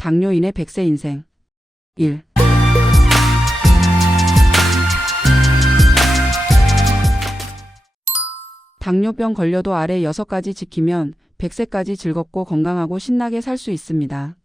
당뇨인의 100세 인생 1. 당뇨병 걸려도 아래 6가지 지키면 100세까지 즐겁고 건강하고 신나게 살 수 있습니다.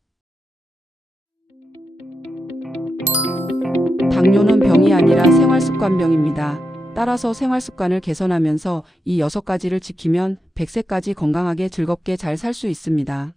당뇨는 병이 아니라 생활습관병입니다. 따라서 생활습관을 개선하면서 이 6가지를 지키면 100세까지 건강하게 즐겁게 잘 살 수 있습니다.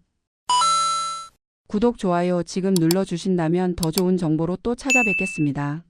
구독, 좋아요 지금 눌러주신다면 더 좋은 정보로 또 찾아뵙겠습니다.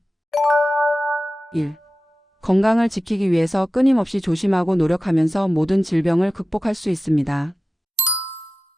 1. 건강을 지키기 위해서 끊임없이 조심하고 노력하면서 모든 질병을 극복할 수 있습니다.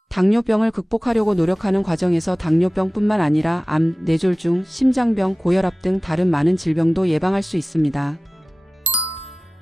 당뇨병을 극복하려고 노력하는 과정에서 당뇨병뿐만 아니라 암, 뇌졸중, 심장병, 고혈압 등 다른 많은 질병도 예방할 수 있습니다.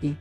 2.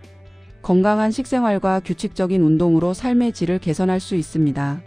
건강한 식생활과 규칙적인 운동으로 삶의 질을 개선할 수 있습니다.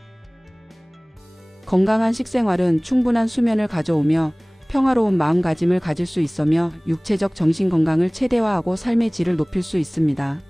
건강한 식생활은 충분한 수면을 가져오며 평화로운 마음가짐을 가질 수 있으며 육체적 정신 건강을 최대화하고 삶의 질을 높일 수 있습니다.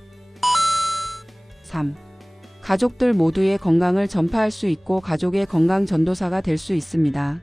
3. 가족들 모두의 건강을 전파할 수 있고 가족의 건강 전도사가 될 수 있습니다.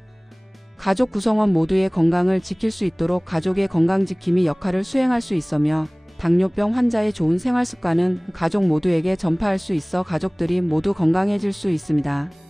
가족 구성원 모두의 건강을 지킬 수 있도록 가족의 건강 지킴이 역할을 수행할 수 있으며 당뇨병 환자의 좋은 생활 습관은 가족 모두에게 전파할 수 있어 가족들이 모두 건강해질 수 있습니다.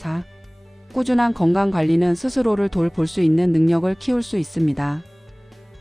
4. 꾸준한 건강 관리는 스스로를 돌볼 수 있는 능력을 키울 수 있습니다.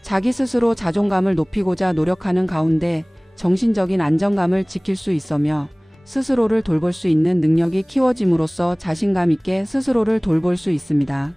자기 스스로 자존감을 높이고자 노력하는 가운데 정신적인 안정감을 지킬 수 있으며 스스로를 돌볼 수 있는 능력이 키워짐으로써 자신감 있게 스스로를 돌볼 수 있습니다.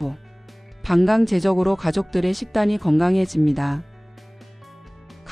5. 방강제적으로 가족들의 식단이 건강해집니다.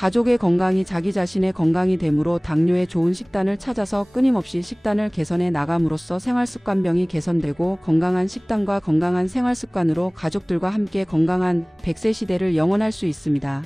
가족의 건강이 자기 자신의 건강이 되므로 당뇨에 좋은 식단을 찾아서 끊임없이 식단을 개선해 나감으로써 생활습관병이 개선되고 건강한 식단과 건강한 생활습관으로 가족들과 함께 건강한 100세 시대를 영원할 수 있습니다.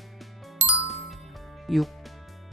6.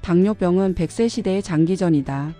당뇨병은 100세 시대의 장기전이다.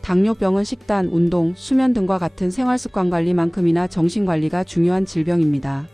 당뇨병은 식단, 운동, 수면 등과 같은 생활습관 관리만큼이나 정신관리가 중요한 질병입니다.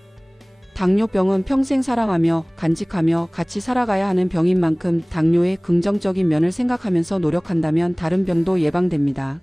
당뇨병은 평생 사랑하며 간직하며 같이 살아가야 하는 병인 만큼 당뇨의 긍정적인 면을 생각하면서 노력한다면 다른 병도 예방됩니다.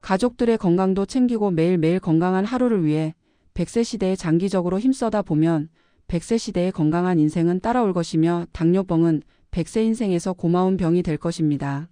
가족들의 건강도 챙기고 매일매일 건강한 하루를 위해 100세 시대에 장기적으로 힘써다 보면 100세 시대의 건강한 인생은 따라올 것이며 당뇨병은 100세 인생에서 고마운 병이 될 것입니다.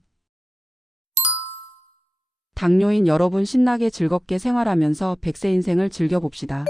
당뇨인 여러분 신나게 즐겁게 생활하면서 100세 인생을 즐겨봅시다.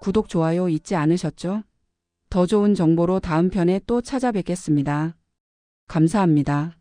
구독, 좋아요 잊지 않으셨죠? 더 좋은 정보로 다음 편에 또 찾아뵙겠습니다. 감사합니다.